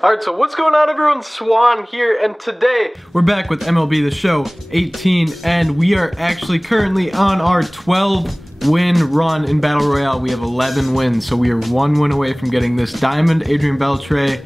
Alright, so what's going on everyone? Swan here, and today we're back with MLB The Show 18, and we are actually currently on our 12 win run in Battle Royale. We have 11 wins, so we are one win away from getting this Diamond Adrian Beltre,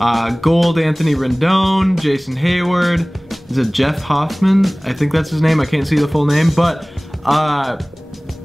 uh, Gold Anthony Rendon, Jason Heyward, is it Jeff Hoffman? I think that's his name, I can't see the full name, but uh,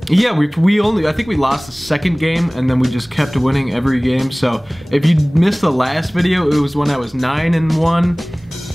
yeah, we, we only, I think we lost the second game and then we just kept winning every game. So if you missed the last video, it was when I was 9 and 1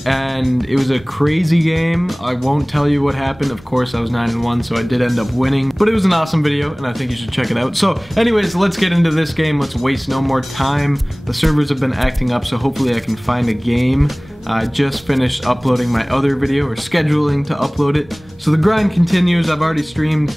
and it was a crazy game. I won't tell you what happened. Of course, I was 9 and 1, so I did end up winning. But it was an awesome video, and I think you should check it out. So, anyways, let's get into this game. Let's waste no more time. The servers have been acting up, so hopefully I can find a game. I just finished uploading my other video, or scheduling to upload it. So the grind continues. I've already streamed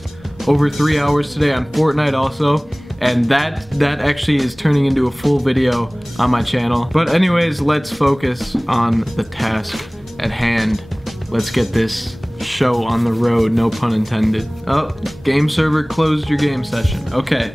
over three hours today on Fortnite also and that that actually is turning into a full video on my channel. But anyways, let's focus on the task at hand. Let's get this show on the road, no pun intended. Oh, game server closed your game session. Okay.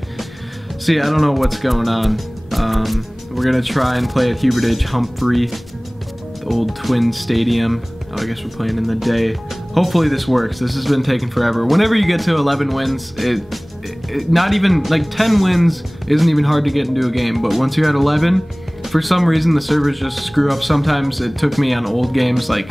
See, I don't know what's going on. Um, we're gonna try and play at Hubert H. Humphrey, the old Twin Stadium. Oh, I guess we're playing in the day. Hopefully this works. This has been taking forever. Whenever you get to 11 wins, it, it, not even, like 10 wins isn't even hard to get into a game, but once you're at 11, for some reason the servers just screw up. Sometimes it took me on old games like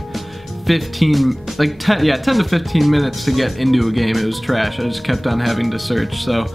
15, like 10, yeah, 10 to 15 minutes to get into a game. It was trash. I just kept on having to search, so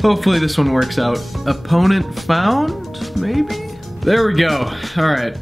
hopefully this one works out. Opponent found, maybe? There we go. All right.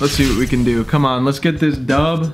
Let's see what we can do. Come on, let's get this dub.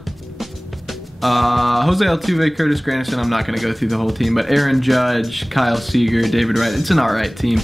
Uh, Jose Altuve, Curtis Granderson, I'm not going to go through the whole team, but Aaron Judge, Kyle Seager, David Wright, it's an alright team.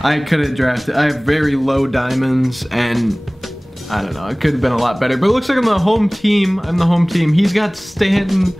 I could have drafted, I have very low diamonds, and I don't know, it could have been a lot better, but it looks like I'm the home team, I'm the home team. He's got Stanton,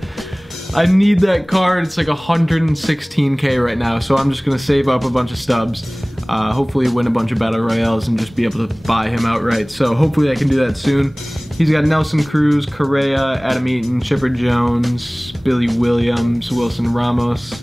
I need that card, it's like 116k right now, so I'm just going to save up a bunch of stubs. Uh, hopefully win a bunch of battle royales and just be able to buy him outright. So hopefully I can do that soon. He's got Nelson Cruz, Correa, Adam Eaton, Chipper Jones, Billy Williams, Wilson Ramos,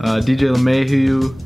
uh, DJ LeMahieu,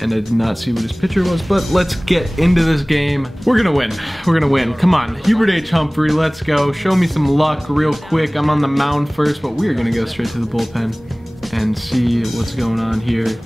and I did not see what his pitcher was, but let's get into this game. We're gonna win. We're gonna win. Come on, Hubert H. Humphrey, let's go. Show me some luck real quick. I'm on the mound first, but we're gonna go straight to the bullpen and see what's going on here.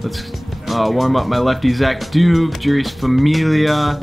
Let's uh, warm up my lefty Zach Duke, Jeurys Familia,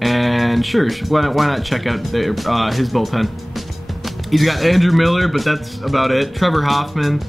and sure, why, why not check out their, uh, his bullpen. He's got Andrew Miller, but that's about it. Trevor Hoffman.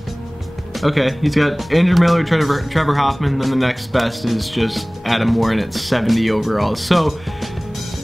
Okay, he's got Andrew Miller, Trevor, Trevor Hoffman, then the next best is just Adam Warren at 70 overall. So,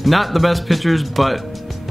not the best pitchers, but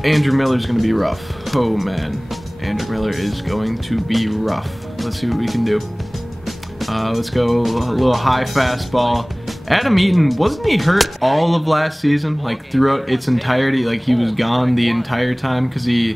Andrew Miller's gonna be rough. Oh man, Andrew Miller is going to be rough. Let's see what we can do. Uh, let's go a little high fastball. Adam Eaton, wasn't he hurt all of last season? Like throughout its entirety, like he was gone the entire time because he,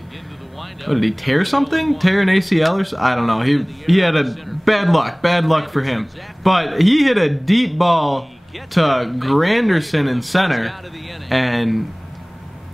what did he tear something? Tear an ACL or something? I don't know. He, he had a bad luck, bad luck for him. But he hit a deep ball to Granderson in center and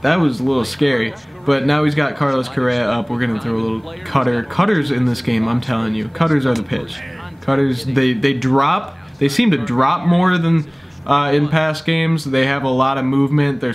that was a little scary. But now he's got Carlos Correa up. We're going to throw a little cutter. Cutters in this game, I'm telling you. Cutters are the pitch. Cutters, they, they drop. They seem to drop more than uh, in past games. They have a lot of movement. They're,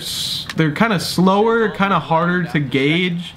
they're kind of slower, kind of harder to gauge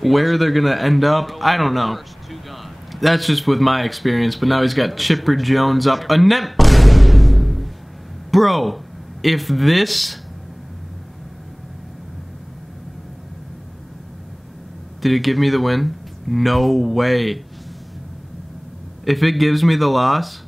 where they're going to end up. I don't know. That's just with my experience. But now he's got Chipper Jones up. A net... Bro, if this... Did it give me the win? No way. If it gives me the loss,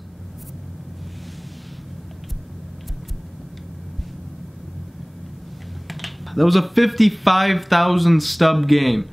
that was a 55,000 stub game.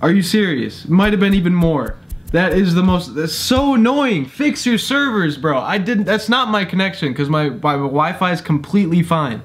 Are you serious? Might have been even more. That is the most, that's so annoying. Fix your servers, bro. I didn't, that's not my connection because my, my Wi-Fi is completely fine.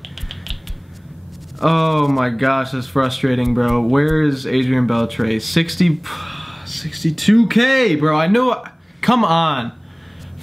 Oh my gosh, that's frustrating, bro. Where is Adrian Beltre? 60, 62K, bro. I know, Come on.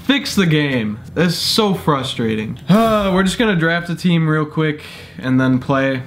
Fix the game. That's so frustrating. Uh, we're just gonna draft a team real quick and then play,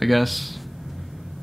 I guess.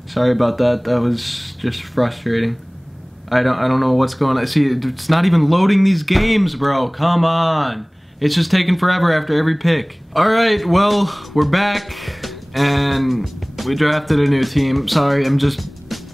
Sorry about that. That was just frustrating. I don't I don't know what's going on. See, it's not even loading these games, bro. Come on. It's just taking forever after every pick. All right, well, we're back and we drafted a new team. Sorry, I'm just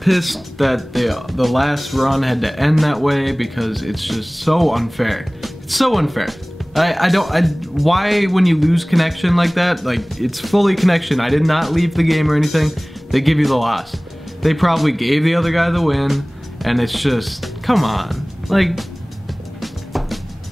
pissed that the the last run had to end that way because it's just so unfair. It's so unfair. I, I don't, I, why when you lose connection like that, like it's fully connection. I did not leave the game or anything. They give you the loss. They probably gave the other guy the win and it's just, come on. Like,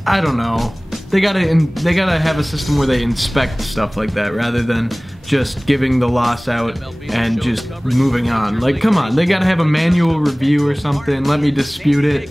I don't know. They gotta, they gotta have a system where they inspect stuff like that rather than just giving the loss out and just moving on. Like, come on, they gotta have a manual review or something. Let me dispute it.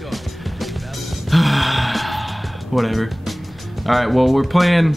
Whatever. Alright, well, we're playing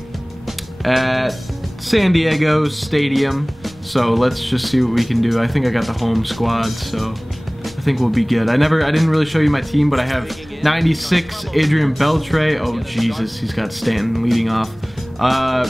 at San Diego Stadium, so let's just see what we can do. I think I got the home squad, so I think we'll be good. I never, I didn't really show you my team, but I have 96 Adrian Beltre. Oh, Jesus, he's got Stanton leading off. Uh,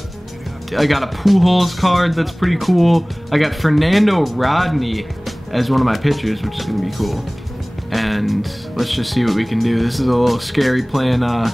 I got a Pujols card that's pretty cool. I got Fernando Rodney as one of my pitchers, which is gonna be cool. And let's just see what we can do. This is a little scary playing uh,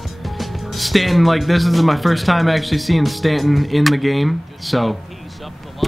Stanton. Like this is my first time actually seeing Stanton in the game. So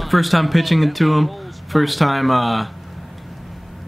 first time pitching it to him. First time. Uh,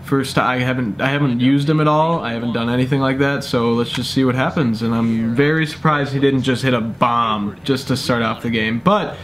first I haven't I haven't used him at all. I haven't done anything like that. So let's just see what happens. And I'm very surprised he didn't just hit a bomb just to start off the game. But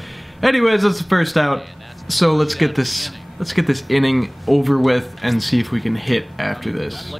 anyways, that's the first out. So let's get this let's get this inning over with and see if we can hit after this.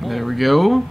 There we go.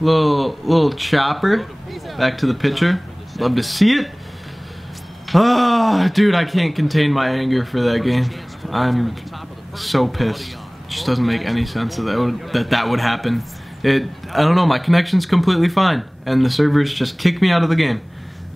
Little little chopper. Back to the pitcher. Love to see it. Ah, oh, dude, I can't contain my anger for that game. I'm so pissed. It just doesn't make any sense that that would, that, that would happen. It, I don't know, my connection's completely fine, and the servers just kick me out of the game.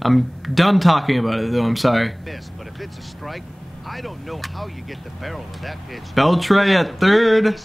I'm done talking about it, though. I'm sorry. But if it's a strike, I don't know how you get the barrel of that pitch. Beltre at third.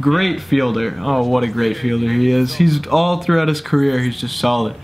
Great fielder. Oh, what a great fielder he is. He's all throughout his career, he's just solid.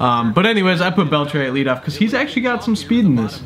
Um, but anyways, I put Beltre at leadoff because he's actually got some speed in this.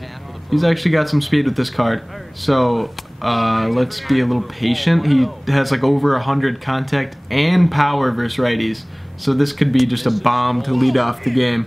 He's actually got some speed with this card. So uh, let's be a little patient. He has like over 100 contact and power versus righties. So this could be just a bomb to lead off the game.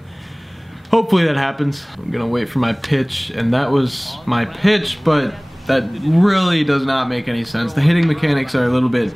Hopefully that happens. I'm gonna wait for my pitch and that was my pitch, but that really does not make any sense. The hitting mechanics are a little bit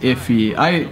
iffy. I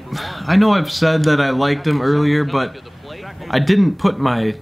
I know I've said that I liked him earlier, but I didn't put my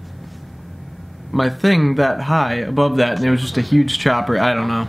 my thing that high above that and it was just a huge chopper. I don't know.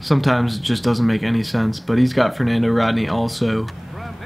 Sometimes it just doesn't make any sense, but he's got Fernando Rodney also.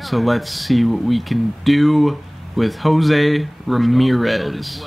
So let's see what we can do with Jose Ramirez.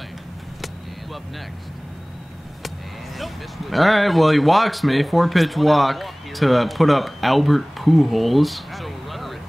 Alright, well he walks me, four pitch walk to put up Albert Pujols.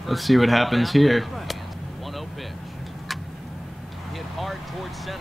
Let's see what happens here.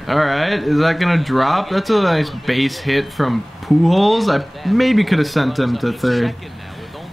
Alright, is that gonna drop? That's a nice base hit from Pujols. I maybe could have sent him to third.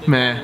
Meh.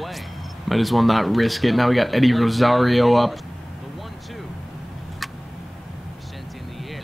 Might as well not risk it. Now we got Eddie Rosario up.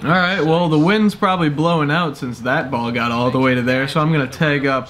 Alright, well the wind's probably blowing out since that ball got all the way to there, so I'm going to tag up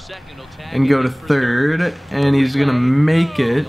and go to third, and he's going to make it.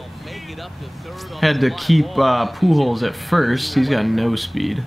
Had to keep uh, Pujols at first. He's got no speed.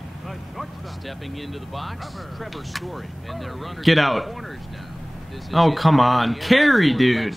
Stepping into the box, Trevor Story, and their runners Get out. Oh, come on. Carry, dude.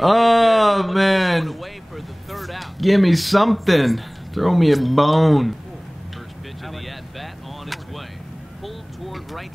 Oh, man. Give me something. Throw me a bone.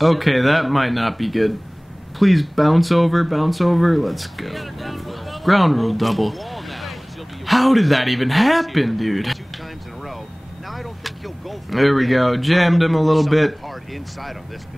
Okay, that might not be good. Please bounce over, bounce over. Let's go. Ground rule double. How did that even happen, dude? There we go. Jammed him a little bit.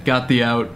Got the out.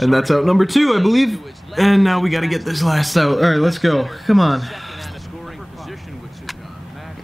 And that's out number two, I believe. And now we got to get this last out. All right, let's go. Come on.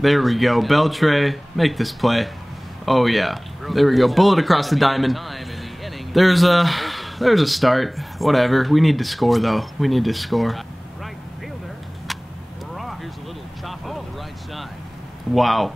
There we go. Beltre, make this play. Oh, yeah. There we go. Bullet across the diamond. There's a, there's a start. Whatever. We need to score, though. We need to score. right fielder Wow.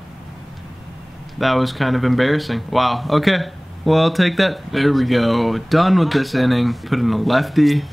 That was kind of embarrassing. Wow, okay. Well, I'll take that. There we go. Done with this inning. Put in a lefty.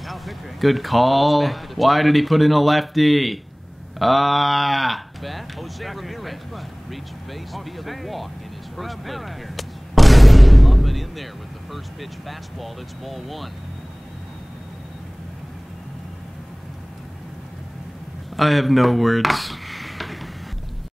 Good call. Why did he put in a lefty? Ah. Jose Ramirez reached base via the walk in his first plate appearance. Up and in there with the first pitch fastball. That's ball one. I have no words.